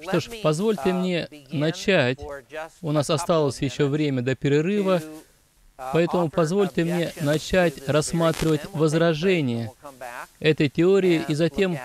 Что ж, позвольте мне начать. У нас осталось еще время до перерыва, поэтому позвольте мне начать рассматривать возражения этой теории, и затем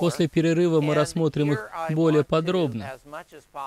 после перерыва мы рассмотрим их более подробно.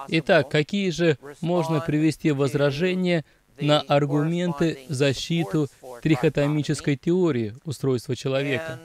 Итак, какие же можно привести возражения на аргументы защиту трихотомической теории устройства человека?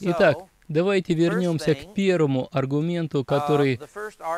Итак, Давайте вернемся к первому аргументу, который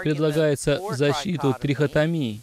предлагается в защиту трихотомии.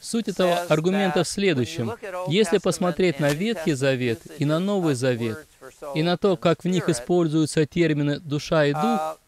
Суть этого аргумента в следующем. Если посмотреть на Ветхий Завет и на Новый Завет, и на то, как в них используются термины «душа» и «дух»,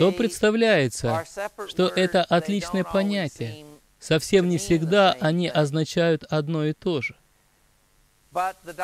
то представляется, что это отличное понятие. Совсем не всегда они означают одно и то же.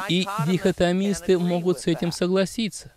И дихотомисты могут с этим согласиться.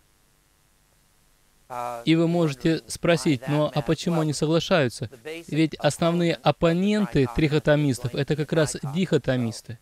И вы можете спросить, ну а почему они соглашаются? Ведь основные оппоненты трихотомистов — это как раз дихотомисты.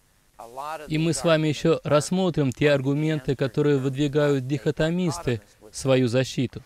И мы с вами еще рассмотрим те аргументы, которые выдвигают дихотомисты в свою защиту.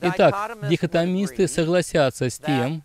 Итак, дихотомисты согласятся с тем,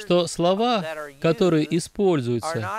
что слова, которые используются,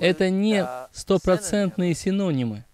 это не стопроцентные синонимы.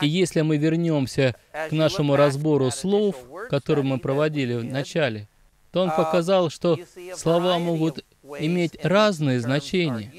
И если мы вернемся к нашему разбору слов, который мы проводили в начале, то он показал, что слова могут иметь разные значения.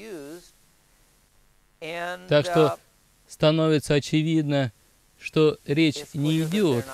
Так что становится очевидно, что речь не идет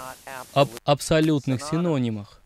об абсолютных синонимах.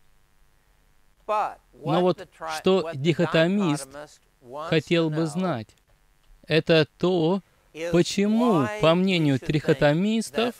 Но вот что дихотомист хотел бы знать, это то, Почему, по мнению трихотомистов,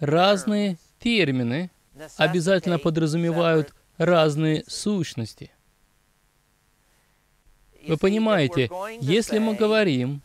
разные термины обязательно подразумевают разные сущности? Вы понимаете, если мы говорим,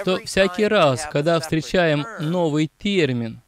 что всякий раз, когда встречаем новый термин,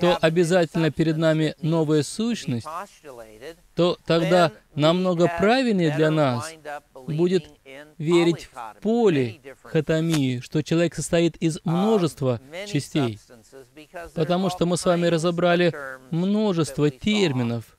то обязательно перед нами новая сущность, то тогда намного правильнее для нас будет верить в поле хатамии, что человек состоит из um, множества частей, потому что мы с вами разобрали множество терминов,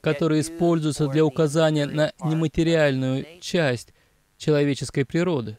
которые используются для указания на нематериальную часть человеческой природы.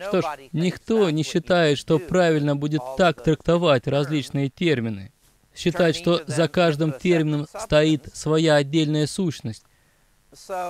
Что ж, никто не считает, что правильно будет так трактовать различные термины. Считать, что за каждым термином стоит своя отдельная сущность.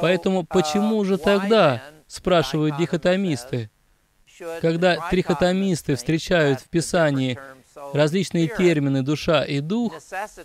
Поэтому почему же тогда, спрашивают дихотомисты, когда трихотомисты встречают в Писании различные термины «душа» и «дух»,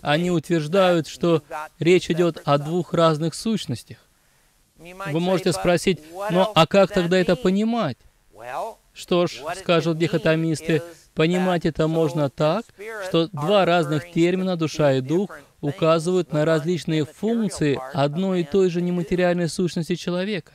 они утверждают, что речь идет о двух разных сущностях. Вы можете спросить, ну а как тогда это понимать? Что ж, скажут дихотомисты, понимать это можно так, что два разных термина «душа» и «дух» указывают на различные функции одной и той же нематериальной сущности человека.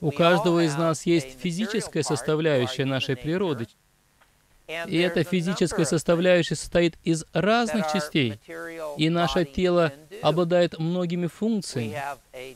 У каждого из нас есть физическая составляющая нашей природы, и эта физическая составляющая состоит из разных частей, и наше тело обладает многими функциями.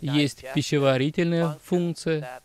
Есть пищеварительная функция,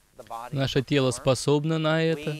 наше тело способно на это,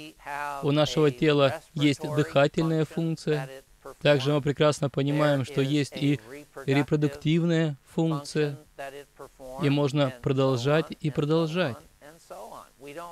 у нашего тела есть дыхательная функция, также мы прекрасно понимаем, что есть и репродуктивная функция, и можно продолжать и продолжать.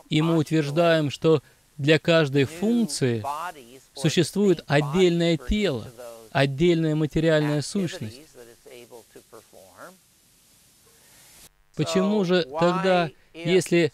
И мы утверждаем, что для каждой функции существует отдельное тело, отдельная материальная сущность. Почему же тогда, если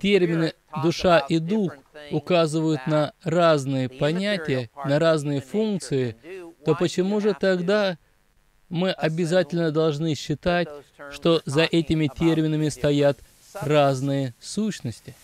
термины «душа» и «дух» указывают на разные понятия, на разные функции, то почему же тогда мы обязательно должны считать, что за этими терминами стоят разные сущности?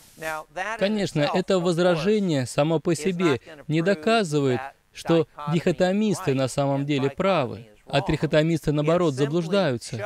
Конечно, это возражение само по себе не доказывает, что дихотомисты на самом деле правы, а трихотомисты, наоборот, заблуждаются.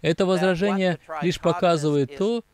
Это возражение лишь показывает то,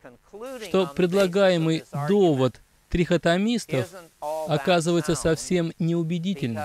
что предлагаемый довод трихотомистов оказывается совсем неубедительным.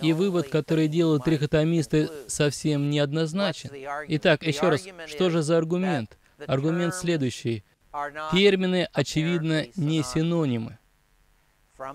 И вывод, который делают трихотомисты, совсем неоднозначен. Итак, еще раз, что же за аргумент? Аргумент следующий. Термины, очевидно, не синонимы.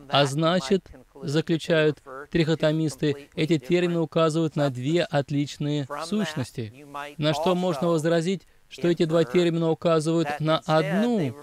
А значит, заключают трихотомисты, эти термины указывают на две отличные сущности. На что можно возразить, что эти два термина указывают на одну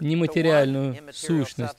нематериальную сущность,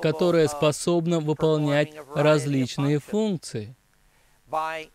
которая способна выполнять различные функции.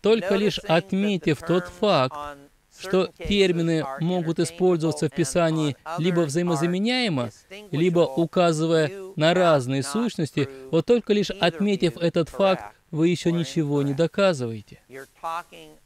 Только лишь отметив тот факт, что термины могут использоваться в Писании либо взаимозаменяемо, либо указывая на разные сущности, вот только лишь отметив этот факт, вы еще ничего не доказываете.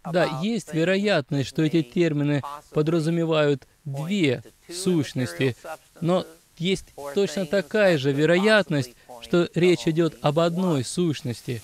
Да, есть вероятность, что эти термины подразумевают две сущности, но есть точно такая же вероятность, что речь идет об одной сущности.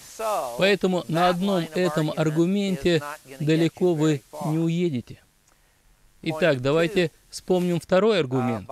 Поэтому на одном этом аргументе далеко вы не уедете. Итак, давайте вспомним второй аргумент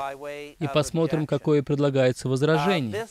и посмотрим, какое предлагается возражение.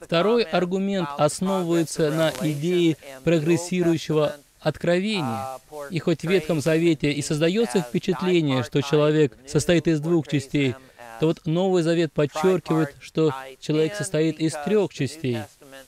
Второй аргумент основывается на идее прогрессирующего откровения. И хоть в Ветхом Завете и создается впечатление, что человек состоит из двух частей, то вот Новый Завет подчеркивает, что человек состоит из трех частей.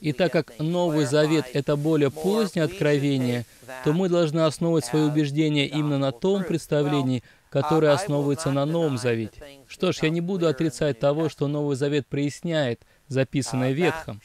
И так как Новый Завет — это более позднее откровение, то мы должны основывать свои убеждения именно на том представлении, которое основывается на Новом Завете. Что ж, я не буду отрицать того, что Новый Завет проясняет записанное в Ветхом.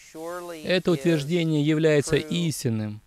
Это утверждение является истинным,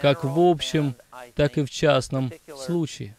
как в общем, так и в частном случае.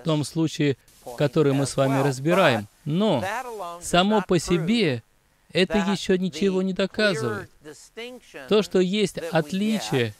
В том случае, который мы с вами разбираем. Но само по себе это еще ничего не доказывает. То, что есть отличие,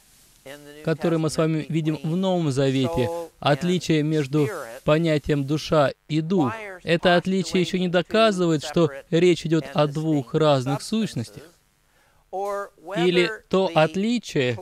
которое мы с вами видим в Новом Завете, отличие между понятием душа и дух, это отличие еще не доказывает, что речь идет о двух разных сущностях. Или то отличие,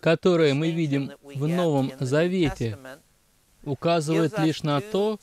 которое мы видим в Новом Завете, указывает лишь на то,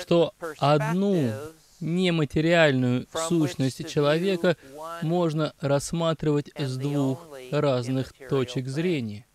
что одну нематериальную сущность человека можно рассматривать с двух разных точек зрения.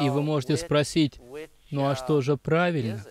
И вы можете спросить, ну а что же правильно?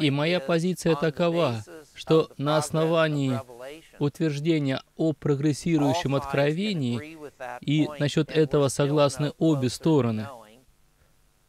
И моя позиция такова, что на основании утверждения о прогрессирующем откровении, и насчет этого согласны обе стороны,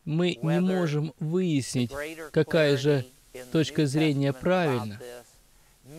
мы не можем выяснить, какая же точка зрения правильна.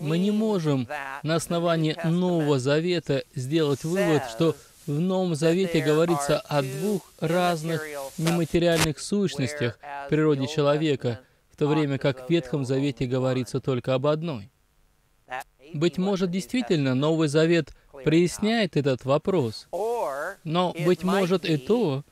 Мы не можем на основании Нового Завета сделать вывод, что в Новом Завете говорится о двух разных нематериальных сущностях в природе человека, в то время как в Ветхом Завете говорится только об одной. Быть может, действительно, Новый Завет проясняет этот вопрос, но, быть может, и то,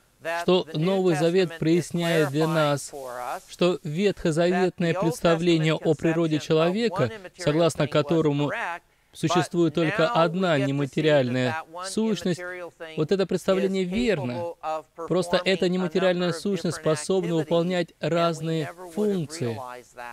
что Новый Завет проясняет для нас, что ветхозаветное представление о природе человека, согласно которому существует только одна нематериальная сущность, вот это представление верно. Просто эта нематериальная сущность способна выполнять разные функции,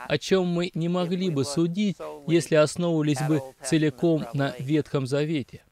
о чем мы не могли бы судить, если основывались бы целиком на Ветхом Завете.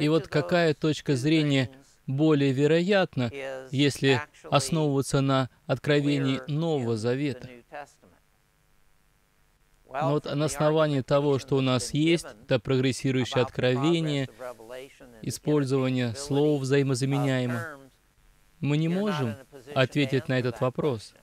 И вот какая точка зрения более вероятна, если основываться на откровении Нового Завета? Но вот на основании того, что у нас есть, это прогрессирующее откровение, использование слов взаимозаменяемо, мы не можем ответить на этот вопрос.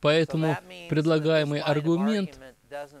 Поэтому предлагаемый аргумент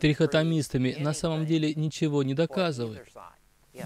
трихотомистами на самом деле ничего не доказывает.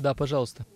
Да, пожалуйста.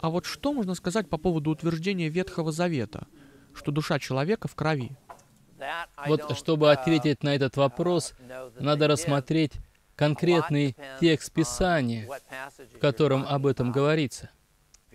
А вот что можно сказать по поводу утверждения Ветхого Завета, что душа человека в крови? Вот чтобы ответить на этот вопрос, надо рассмотреть конкретный текст Писания, в котором об этом говорится.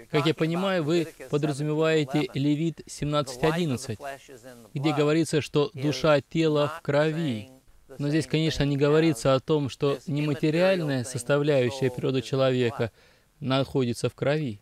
Как я понимаю, вы подразумеваете Левит 17.11, где говорится, что душа тела в крови. Но здесь, конечно, не говорится о том, что нематериальная составляющая природы человека находится в крови.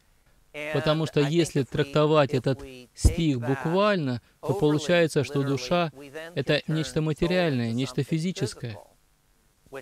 Потому что если трактовать этот стих буквально, то получается, что душа — это нечто материальное, нечто физическое.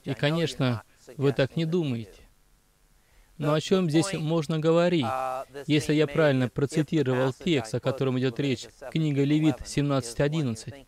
И, конечно, вы так не думаете. Но о чем здесь можно говорить? Если я правильно процитировал текст, о котором идет речь, книга Левит 17.11,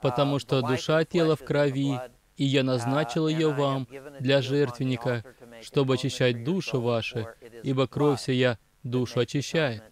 «Потому что душа тела в крови, и я назначил ее вам для жертвенника, чтобы очищать души ваши, ибо кровь сия душу очищает.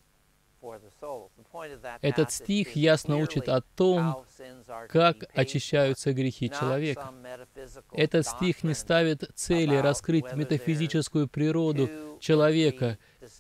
Этот стих ясно учит о том, как очищаются грехи человека. Этот стих не ставит цели раскрыть метафизическую природу человека,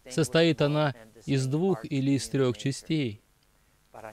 состоит она из двух или из трех частей.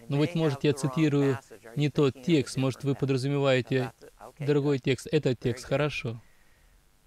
Но, быть может, я цитирую не тот текст, может, вы подразумеваете другой текст. Этот текст хорошо.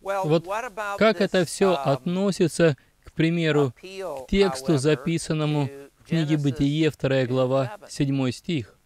Вот как это все относится, примеру, к тексту, записанному в книге Бытие, 2 глава, 7 стих?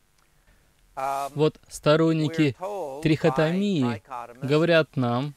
Вот сторонники трихотомии говорят нам,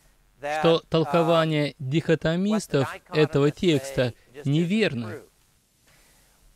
что толкование дихотомистов этого текста неверно.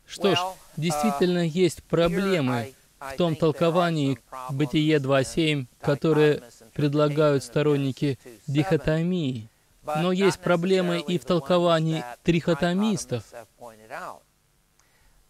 Что ж, действительно есть проблемы в том толковании Бытие 2.7, которое предлагают сторонники дихотомии. Но есть проблемы и в толковании трихотомистов.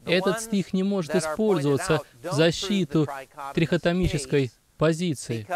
Этот стих не может использоваться в защиту трихотомической позиции.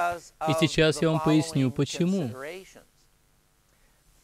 И сейчас я вам поясню, почему.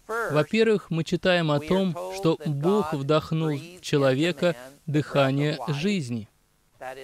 Во-первых, мы читаем о том, что Бог вдохнул в человека дыхание жизни.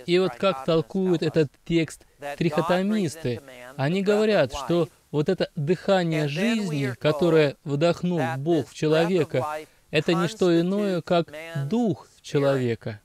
И вот как толкуют этот текст трихотомисты, они говорят, что вот это дыхание жизни, которое вдохнул Бог в человека, это не что иное, как дух человека.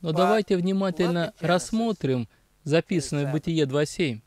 Но давайте внимательно рассмотрим записанное в Бытие 2.7.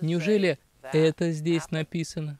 Неужели это здесь написано?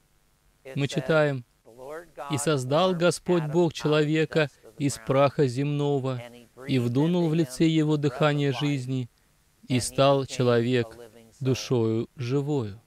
Мы читаем, «И создал Господь Бог человека из праха земного, и вдунул в лице его дыхание жизни, и стал человек душою живою».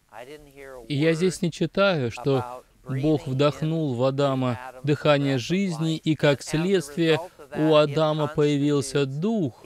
И я здесь не читаю, что Бог вдохнул в Адама дыхание жизни, и как следствие у Адама появился дух.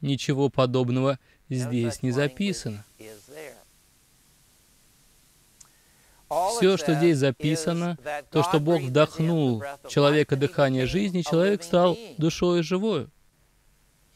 Ничего подобного здесь не записано. Все, что здесь записано, то, что Бог вдохнул человека дыхание жизни, человек стал душой живой.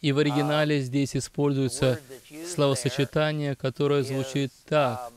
И в оригинале здесь используется словосочетание, которое звучит так.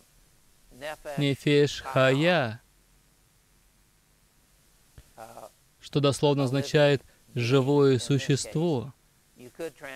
Нефеш хая, что дословно означает «живое существо».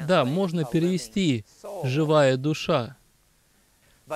Да, можно перевести «живая душа».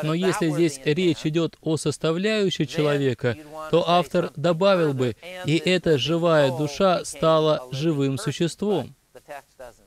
Но если здесь речь идет о составляющей человека, то автор добавил бы, и эта живая душа стала живым существом.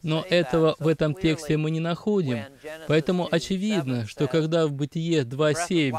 Но этого в этом тексте мы не находим. Поэтому очевидно, что когда в Бытие 2.7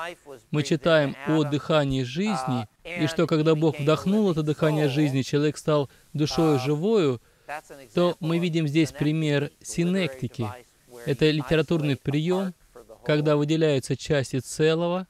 мы читаем о дыхании жизни, и что когда Бог вдохнул это дыхание жизни, человек стал душою живою, то мы видим здесь пример синектики. Это литературный прием, когда выделяются части целого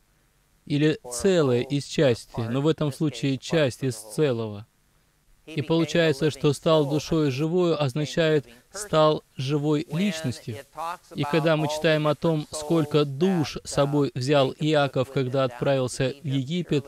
или целое из части, но в этом случае часть из целого. И получается, что «стал душой живою» означает «стал живой личностью». И когда мы читаем о том, сколько душ с собой взял Иаков, когда отправился в Египет,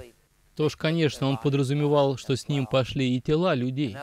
то ж, конечно, он подразумевал, что с ним пошли и тела людей.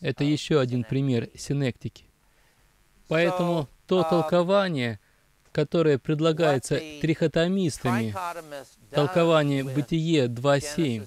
Это еще один пример синектики. Поэтому то толкование, которое предлагается трихотомистами, толкование Бытие 2.7,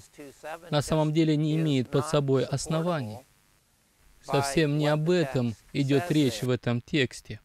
на самом деле не имеет под собой оснований. Совсем не об этом идет речь в этом тексте.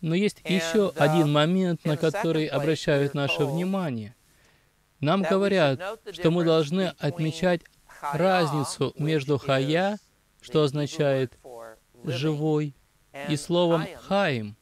Но есть еще один момент, на который обращают наше внимание. Нам говорят, что мы должны отмечать разницу между «хая», что означает «живой», и словом «хаим».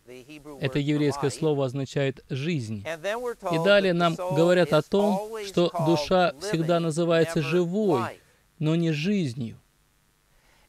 Это еврейское слово означает «жизнь». И далее нам говорят о том, что душа всегда называется живой, но не жизнью.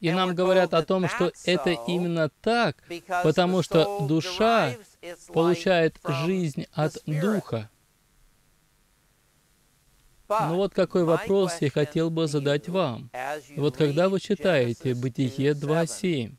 И нам говорят о том, что это именно так, потому что душа получает жизнь от Духа. Ну вот какой вопрос я хотел бы задать вам. Вот когда вы читаете Бытие 2.7,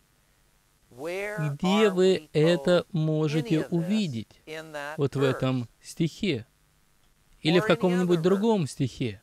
где вы это можете увидеть? Вот в этом стихе. Или в каком-нибудь другом стихе.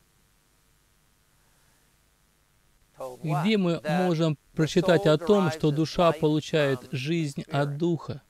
Где мы можем прочитать о том, что душа получает жизнь от Духа?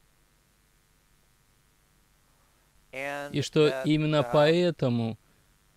И что именно поэтому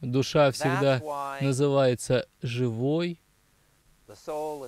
душа всегда называется живой,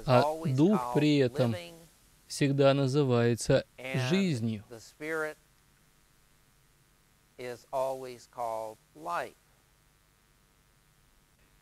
а дух при этом всегда называется жизнью.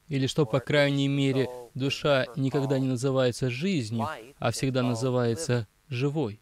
Или что, по крайней мере, душа никогда не называется жизнью, а всегда называется живой.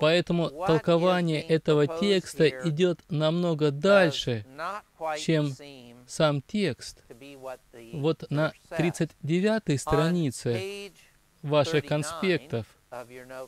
Поэтому толкование этого текста идет намного дальше, чем сам текст. Вот на 39-й странице ваших конспектов,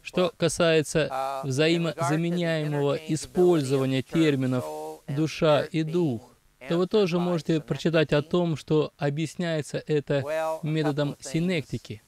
что касается взаимозаменяемого использования терминов «душа» и «дух», то вы тоже можете прочитать о том, что объясняется это методом синектики.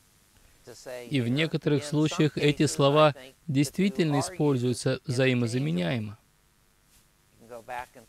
И в некоторых случаях эти слова действительно используются взаимозаменяемо.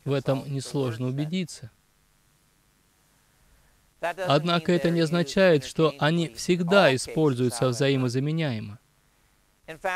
В этом несложно убедиться. Однако это не означает, что они всегда используются взаимозаменяемо.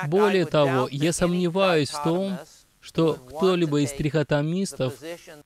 Более того, я сомневаюсь в том, что кто-либо из трихотомистов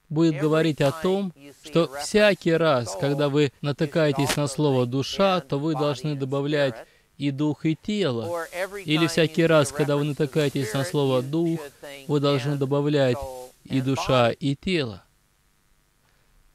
будет говорить о том, что всякий раз, когда вы натыкаетесь на слово «душа», то вы должны добавлять и дух, и тело. Или всякий раз, когда вы натыкаетесь на слово «дух», вы должны добавлять и душа, и тело.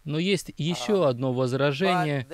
Но есть еще одно возражение,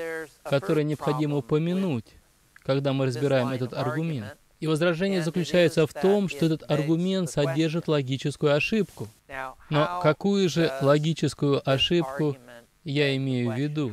которое необходимо упомянуть, когда мы разбираем этот аргумент. И возражение заключается в том, что этот аргумент содержит логическую ошибку. Но какую же логическую ошибку я имею в виду?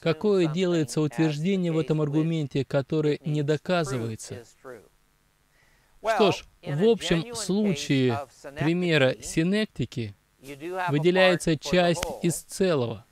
Какое делается утверждение в этом аргументе, которое не доказывается? Что ж, в общем случае примера синектики выделяется часть из целого.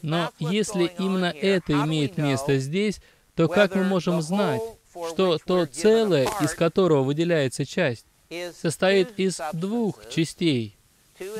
Но если именно это имеет место здесь, то как мы можем знать, что то целое, из которого выделяется часть, состоит из двух частей,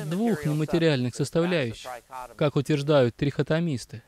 двух нематериальных составляющих, как утверждают трихотомисты,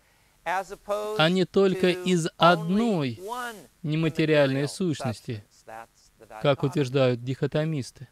а не только из одной нематериальной сущности, как утверждают дихотомисты.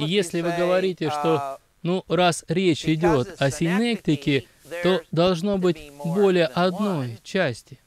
И если вы говорите, что, ну, раз речь идет о синектике, то должно быть более одной части.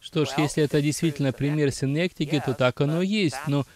Что ж, если это действительно пример синектики, то так оно есть. Но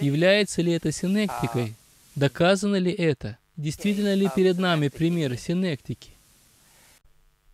является ли это синектикой? Доказано ли это? Действительно ли перед нами пример синектики?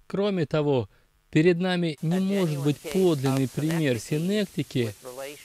Кроме того, перед нами не может быть подлинный пример синектики,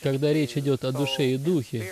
когда речь идет о душе и духе,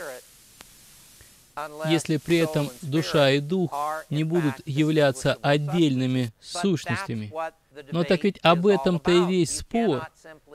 если при этом душа и дух не будут являться отдельными сущностями. Но так ведь об этом-то и весь спор.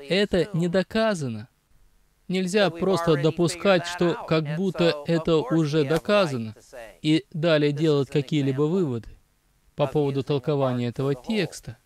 Это не доказано. Нельзя просто допускать, что как будто это уже доказано, и далее делать какие-либо выводы по поводу толкования этого текста,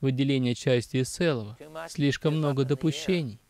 выделения части из целого. Слишком много допущений.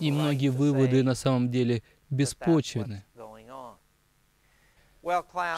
И многие выводы на самом деле беспочвены.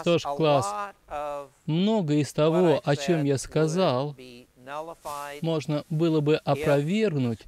Что ж, класс, много из того, о чем я сказал, можно было бы опровергнуть,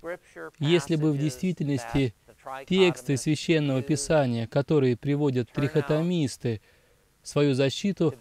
если бы в действительности тексты Священного Писания, которые приводят трихотомисты свою защиту,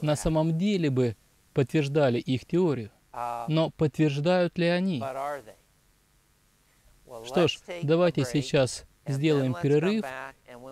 на самом деле бы подтверждали их теорию. Но подтверждают ли они? Что ж, давайте сейчас сделаем перерыв,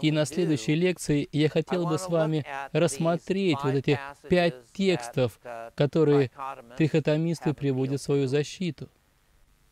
и на следующей лекции я хотел бы с вами рассмотреть вот эти пять текстов, которые трихотомисты приводят в свою защиту.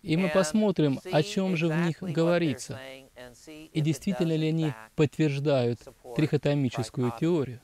И мы посмотрим, о чем же в них говорится, и действительно ли они подтверждают трихотомическую теорию.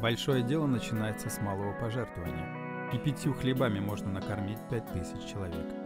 Большое дело начинается с малого пожертвования. И пятью хлебами можно накормить пять тысяч человек.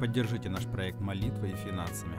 Поддержите наш проект молитвой и финансами.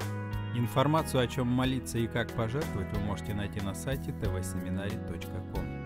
Информацию, о чем молиться и как пожертвовать, вы можете найти на сайте tvseminary.com.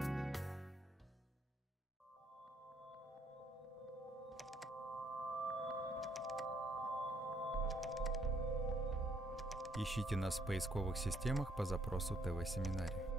Ищите нас в поисковых системах по запросу ТВ-семинарий.